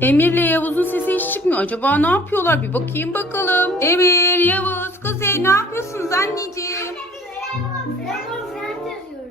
Emir'le Yavuz'un sesi hiç çıkmıyor. Acaba ne yapıyorlar? Bir bakayım bakalım. Emir, Yavuz, Kuzey ne yapıyorsunuz anneciğim?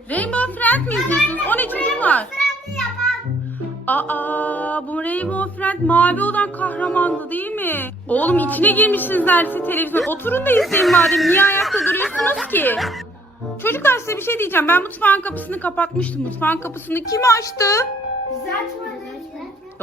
Rainbow Friend mi izliyorsunuz? O ne çocuklar? Aa bu Rainbow Friend mavi olan kahramandı değil mi? Oğlum içine girmişsiniz neredeyse televizyon. Oturun da izleyin madem. Niye ayakta duruyorsunuz ki? Çocuklar size bir şey diyeceğim. Ben mutfağın kapısını kapatmıştım. Mutfağın kapısını kim açtı? E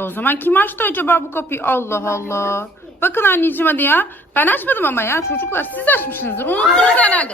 o zaman kim açtı acaba bu kapıyı? Allah Allah. Bakın anneciğim hadi ya. Ben açmadım ama ya. Çocuklar siz açmışsınızdır. Unuttunuz herhalde.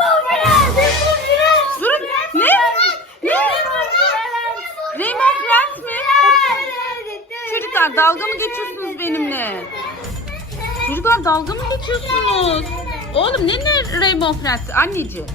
Durun. Ne? Ne? Rainbow Friends mi? Çocuklar dalga mı geçiyorsunuz benimle? Çocuklar dalga mı geçiyorsunuz? Oğlum ne ne Rainbow Friends? Anneciğim.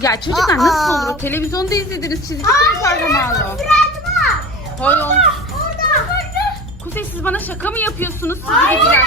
Ya çocuklar nasıl olur? o? Televizyonda izlediniz çizgi film kahramanı. Hayır oğlum. Kuzey siz bana şaka mı yapıyorsunuz? Siz gideceğim.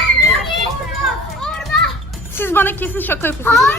Siz bana kesin şaka yapıyorsunuz.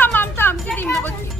Tamam tamam gideyim de bakayım.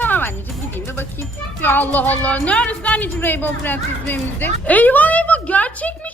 Tamam anneciğim gideyim de bakayım. Ya Allah Allah. Neresi anneciğim Rainbow Friends izlediğimizde? Eyvah eyvah gerçekmiş çocuklar.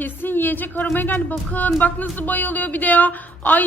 Kesin yiyecek aramaya geldi. Bakın bak nasıl bayılıyor bir de ya. Ay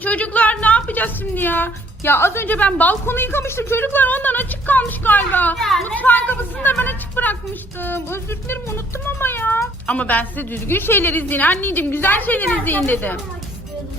çocuklar ne yapacağız şimdi ya? Ya az önce ben balkonu yıkamıştım. Çocuklar ondan açık kalmış galiba. Mutfağın kapısını da ben açık bırakmıştım. Özür dilerim unuttum ama ya. Ama ben size düzgün şeyler izleyin anneciğim. Güzel şeyler izleyin dedim.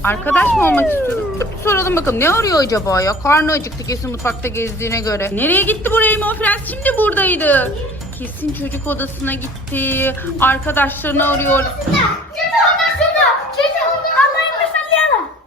Arkadaş mı olmak istiyordun? Bir soralım bakalım ne arıyor acaba ya? Karnı acıktı kesin mutfakta gezdiğine göre. Nereye gitti bu Rainbow Friends? Şimdi buradaydı. Kesin çocuk odasına gitti. Arkadaşlarını arıyor.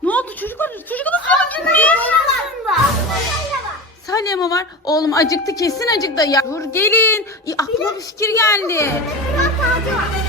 Ne oldu çocuklar? Çocuk odasına mı gitti? Var? Oğlum acıktı kesin acıktı. Ya dur gelin. Ya, aklıma bir fikir geldi.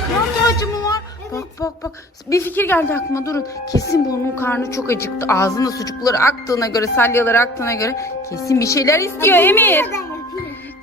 Kram ağacı mı var? Bak bak bak. Bir fikir geldi aklıma durun. Kesin bunun karnı çok acıktı. Ağzında sucukları aktığına göre, salyaları aktığına göre kesin bir şeyler istiyor Emir.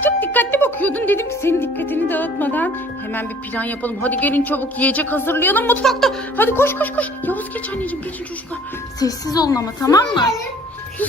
Çok dikkatli bakıyordun. Dedim ki senin dikkatini dağıtmadan hemen bir plan yapalım. Hadi gelin çabuk yiyecek hazırlayalım mutfakta. Hadi koş koş koş. Yavuz geç anneciğim geçin çocuklar. Sessiz olun ama tamam mı?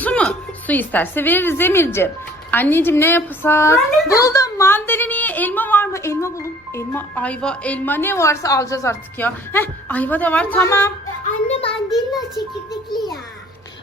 Su mu? Su isterse veririz Emir'ciğim. Anneciğim ne yapsak? Buldum mandalini. Elma var mı? Elma bulun. Elma, ayva, elma ne varsa alacağız artık ya. Heh, ayva da var tamam. Anne mandalina çekirdekli ya.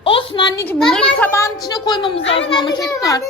Olsun anneciğim bunları bir tabağın içine koymamız lazım ama çocuklar.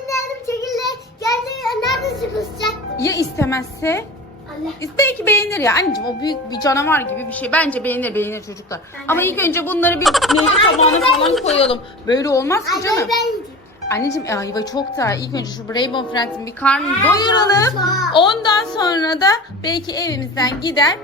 Neredeyse kusacak. Ya istemezse? Allah. Belki beğenir ya anneciğim o büyük bir canavar gibi bir şey. Bence beğenir beğenir çocuklar. Ama ilk önce bunları bir meyve tabağına falan koyalım. Böyle olmaz ki canım. Ayvayı ben yiyeceğim. Anneciğim ayva çok da ilk önce şu Rainbow Friends'in bir karnını doyuralım. Ondan sonra da belki evimizden gider.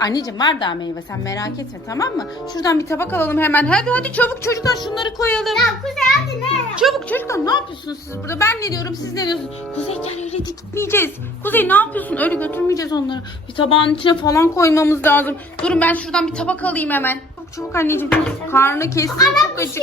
Anneciğim var daha meyve sen merak etme tamam mı? Şuradan bir tabak alalım hemen. Hadi hadi çabuk çocuklar şunları koyalım. Ya Kuzey hadi ne? Çabuk çocuklar ne yapıyorsunuz siz burada? Ben ne diyorum siz ne diyorsunuz? Kuzey gel öyle gitmeyeceğiz. Kuzey ne yapıyorsun? Öyle götürmeyeceğiz onları. Bir tabağın içine falan koymamız lazım. Durun ben şuradan bir tabak alayım hemen. Çabuk çabuk anneciğim. Karnı kesin çok acıktı.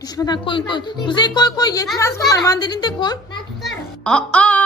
Düşmeden koyun koy. Kuzey koy koy yetmez bunlar. Mandalini de koy. Ben tutarım. Aa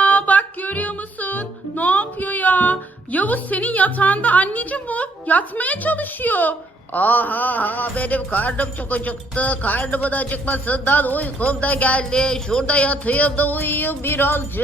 bak görüyor musun? Ne yapıyor ya? Yavuz senin yatağında anneciğim bu. Yatmaya çalışıyor. Aha benim karnım çok acıktı. Karnımın acıkmasından uykum da geldi. Şurada yatayım da uyuyayım birazcık.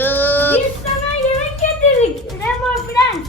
Biz sana yemek getirdik. Friends.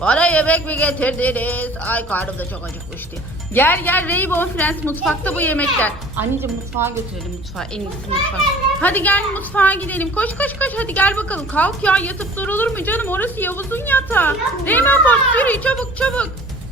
Bana yemek mi getirdiniz? Ay karnım da çok acıkmıştı. Gel gel Rainbow Friends mutfakta bu yemekler. Anneciğim mutfağa götürelim mutfağa en iyisi mutfak. Hadi gel mutfağa gidelim. Koş koş koş hadi gel bakalım. Kalk ya yatıp durulur mu canım? Orası Yavuz'un yatağı. Rainbow Fox yürü çabuk çabuk.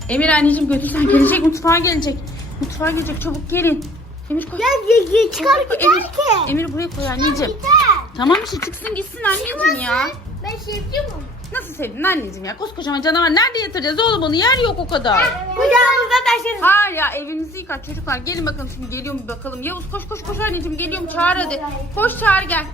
Emir anneciğim götür sen gelecek mutfağa gelecek. Mutfağa gelecek çabuk gelin. Emir koş. Ye, ye, çıkar gider Emir, ki. Emir buraya koy anneciğim. Gider. Tamam işte çıksın gitsin anneciğim ya. Ben sevdim onu. Nasıl sevdin anneciğim ya? Koskocaman canavar nerede yatıracağız oğlum onu? Yer yok o kadar. Kucağımıza taşırız. Hayır ya evimizi yıkar çocuklar. Gelin bakalım şimdi geliyor mu bakalım. Yavuz koş koş koş anneciğim geliyorum çağır hadi. Koş çağır gel.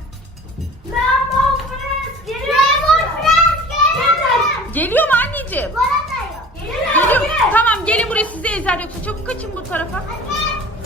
Rainbow Friends geliyor. Rainbow Friends geliyor. Geliyor mu anneciğim? Bana da yok. Geliyor. Tamam gelin buraya sizi ezer yoksa çabuk kaçın bu tarafa.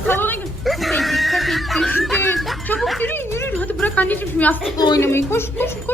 Salona gidin. Kuzey dikkat et düştün. Çabuk yürüyün yürüyün. Hadi bırak anneciğim şu yastıkla oynamayı. Koşun koşun.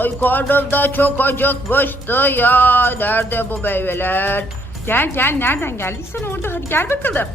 Ay karnım da çok acıkmıştı ya. Nerede bu meyveler? Gel gel nereden geldiysen orada hadi gel bakalım.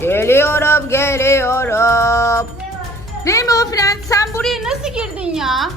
Geliyorum geliyorum. Rainbow Friends sen buraya nasıl girdin ya?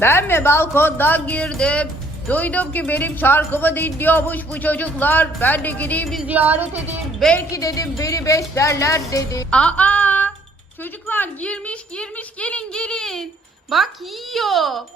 Ben mi balkondan girdim? Duydum ki benim şarkımı dinliyormuş bu çocuklar. Ben de gideyim bir ziyaret edeyim. Belki dedim beni beslerler dedim. Aa çocuklar girmiş girmiş gelin gelin. Bak yiyor.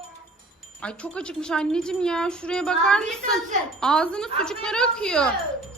Ay çok acıkmış anneciğim ya. Şuraya bakar mısın? Ağzını sucukları akıyor.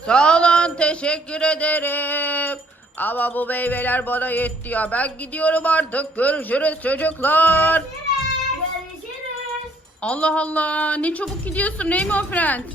Sağ olun teşekkür ederim. Ama bu meyveler bana yetti ya. Ben gidiyorum artık. Görüşürüz çocuklar. Görüşürüz. Allah Allah ne çabuk gidiyorsun Rainbow Friends.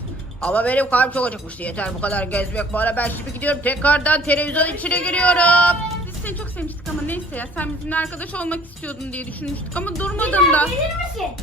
Ama benim karnım çok acıkmıştı. Yeter bu kadar gezmek bana. Ben şimdi gidiyorum. Tekrardan televizyon içine giriyorum. Biz seni çok sevmiştik ama neyse ya sen bizimle arkadaş olmak istiyordun diye düşünmüştük ama durmadın da. Gelir misin?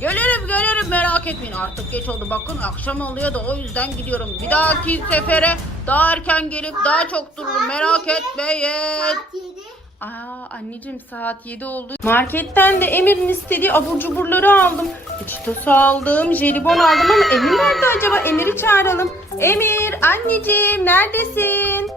Gelirim gelirim merak etmeyin. Artık geç oldu. Bakın akşam oluyor da o yüzden gidiyorum. Bir dahaki sefere daha erken gelip daha çok dururum. Merak etmeyin. Saat 7. Aa anneciğim saat 7 oldu. Marketten de Emir'in istediği abur cuburları aldım. Cheetos aldım, jelibon aldım ama Emir nerede acaba? Emir'i çağıralım. Emir anneciğim neredesin?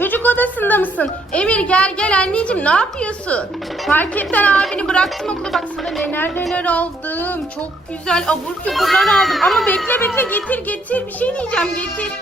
Çocuk odasında mısın? Emir gel gel anneciğim ne yapıyorsun? Marketten abini bıraktım okula bak sana neler neler aldım. Çok güzel abur cuburlar aldım. Ama bekle bekle getir getir bir şey diyeceğim getir.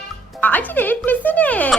Acele etmesene.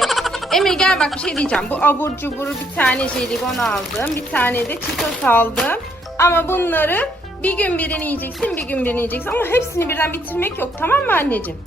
Emir gel bak bir şey diyeceğim. Bu abur cuburu bir tane jelibon aldım. Bir tane de çitos aldım. Ama bunları bir gün birini yiyeceksin bir gün birini yiyeceksin. Ama hepsini birden bitirmek yok tamam mı anneciğim?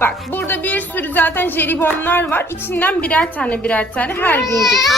Bak burada bir sürü zaten jelibonlar var. İçinden birer tane birer tane her gün yiyeceksin.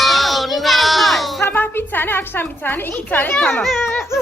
Hayır, sabah bir tane, akşam bir tane, iki tane tamam.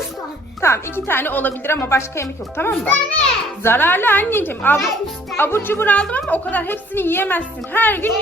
Üç tane. Tamam iki tane olabilir ama başka yemek yok tamam mı? tane. Zararlı anneciğim. Tane. abur cubur aldım ama o kadar hepsini yiyemezsin. Her gün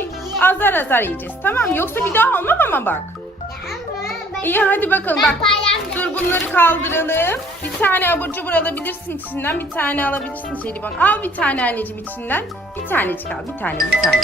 azar azar yiyeceğiz tamam? Yoksa bir daha almam ama bak. İyi hadi bakalım bak. Dur bunları kaldıralım. Bir tane abur cubur alabilirsin içinden. Bir tane alabilirsin jelibon. Al bir tane anneciğim içinden. Bir tanecik al. Bir tane bir tane.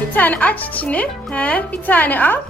Bir tane aç içini. He, bir tane al.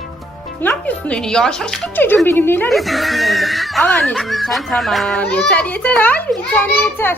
Ne yapıyorsun öyle ya? Şaşkın çocuğum benim. Neler yapıyorsun öyle? Al anneciğim bir tane. Tamam. Yeter yeter. Hayır bir tane yeter.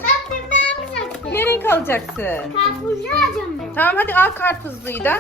Ne renk alacaksın? Karpuzcu alacağım ben. Tamam hadi al karpuzluyu da.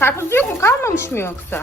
Karpuzlu yok mu? Kalmamış mı yoksa?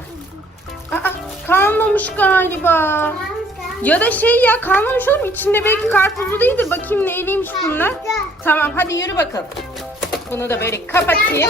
Aa, kalmamış galiba. Ya da şey ya kalmamış olur mu? İçinde belki karpuzlu değildir. Bakayım neyliymiş bunlar. Tamam hadi yürü bakalım. Bunu da böyle kapatayım.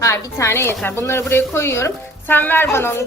Ha bir tane yeter. Bunları buraya koyuyorum. Sen ver bana onu.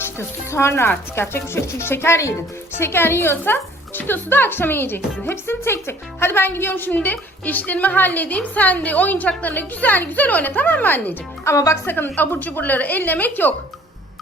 Çitosu sonra artık yapacak bir şey yok. Çünkü şeker yedin. Şeker yiyorsa çitosu da akşama yiyeceksin. Hepsini tek tek. Hadi ben gidiyorum şimdi. İşlerimi halledeyim. Sen de oyuncaklarına güzel güzel oyna tamam mı anneciğim? Ama bak sakın abur cuburları ellemek yok.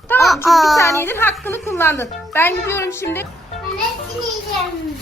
Tamam çünkü bir tane yedin hakkını kullandın. Ben gidiyorum şimdi. Ben hepsini yiyeceğim.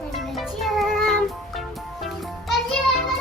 Ben bakayım. Bakayım.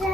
Ne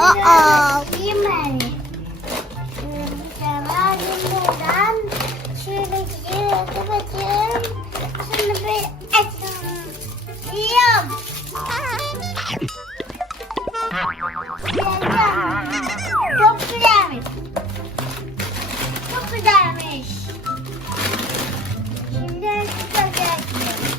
Bir tane alayım buradan. Şöyle gidiyor kapatayım. Şimdi bir açalım. Yiyorum.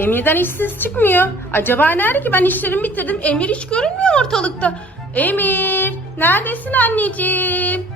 Emir'den işsiz çıkmıyor. Acaba nerede ki? Ben işlerimi bitirdim. Emir hiç görünmüyor ortalıkta. Emir, neredesin anneciğim?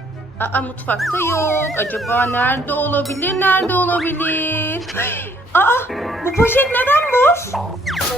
Aa mutfakta yok. Acaba nerede olabilir? Nerede olabilir? Aa bu poşet neden boş?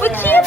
Bakayım.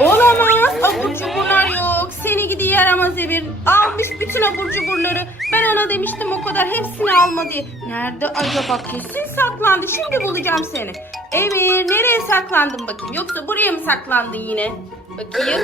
Olamaz. Abur cuburlar yok. Seni gidi yaramaz Emir. Almış bütün abur cuburları. Ben ona demiştim o kadar hepsini alma diye. Nerede acaba? Kesin saklandı. Şimdi bulacağım seni. Emir nereye saklandın bakayım? Yoksa buraya mı saklandın yine? Bakayım.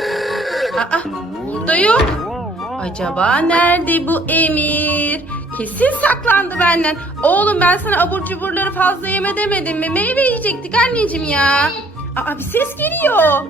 Aa, burada yok. Acaba nerede bu Emir? Kesin saklandı benden. Oğlum ben sana abur cuburları fazla yeme demedim mi? Meyve yiyecektik anneciğim ya. Aa bir ses geliyor.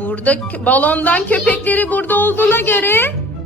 Burada balondan köpekleri burada olduğuna göre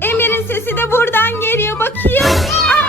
Emir'in sesi de buradan geliyor. Bakayım.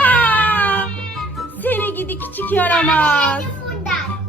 Aa! Seni gidi küçük yaramaz.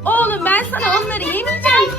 Oğlum ben sana onları yemeyeceğim.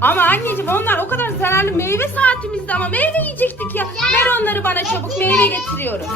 Ama anneciğim onlar o kadar zararlı meyve saatimizde ama meyve yiyecektik ya. Ver onları bana çabuk meyve getiriyorum.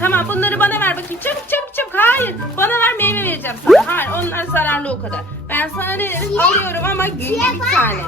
Tamam bunları bana ver bakayım çabuk çabuk çabuk. Hayır bana ver meyve vereceğim sana. Hayır onlar zararlı o kadar. Ben sana ne dedim alıyorum ama günde bir tane.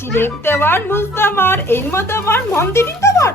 Çilek de var, muz da var, elma da var, mandalin de var.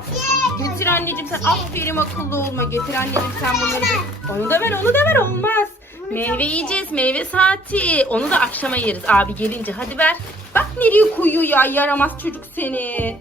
Getir anneciğim sen aferin akıllı olma. Getir anneciğim sen bunları. Onu da ver onu da ver olmaz. Meyve yiyeceğiz meyve saati. Onu da akşama yeriz abi gelince hadi ver. Bak nereye koyuyor ya yaramaz çocuk seni.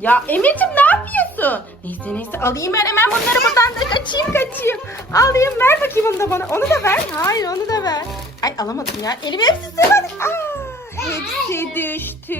Ya Emir'cim ne yapıyorsun? Neyse neyse alayım ben hemen bunları buradan da kaçayım kaçayım. Alayım ver bakayım onu da bana. Onu da ver. Hayır onu da ver. Ay alamadım ya. Elim hepsi sığmadı. Aa, hepsi düştü.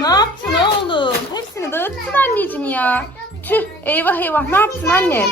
Ne yaptın oğlum? Hepsini dağıttın anneciğim ya. Tüh eyvah eyvah ne yaptın annem?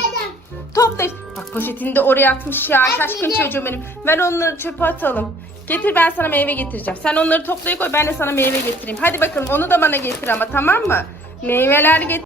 Topla. Bak poşetini de oraya atmış ya. Şaşkın çocuğum benim. Ver onları çöpe atalım. Getir ben sana meyve getireceğim. Sen onları toplaya koy ben de sana meyve getireyim. Hadi bakalım onu da bana getir ama tamam mı? Meyveler getir.